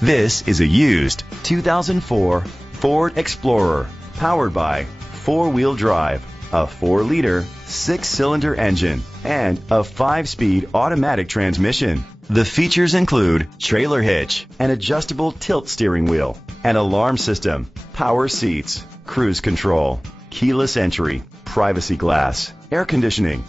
This is a used 2004 Ford Explorer powered by four-wheel drive, a 4-liter, 6-cylinder engine, and a 5-speed automatic transmission. The features include trailer hitch, an adjustable tilt steering wheel, an alarm system, power seats, cruise control, keyless entry, privacy glass, air conditioning,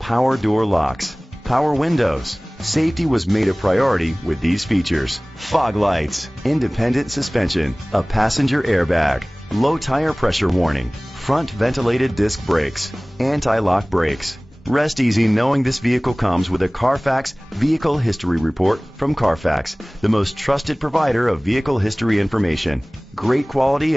power door locks, power windows. Safety was made a priority with these features. Fog lights, independent suspension, a passenger airbag, low tire pressure warning, front ventilated disc brakes, anti-lock brakes. Rest easy knowing this vehicle comes with a Carfax Vehicle History Report from Carfax, the most trusted provider of vehicle history information. Great quality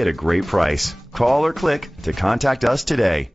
at a great price. Call or click to contact us today.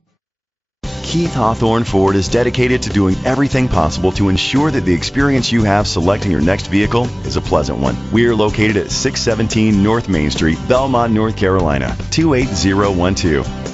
Keith Hawthorne Ford is dedicated to doing everything possible to ensure that the experience you have selecting your next vehicle is a pleasant one. We are located at 617 North Main Street, Belmont, North Carolina, 28012.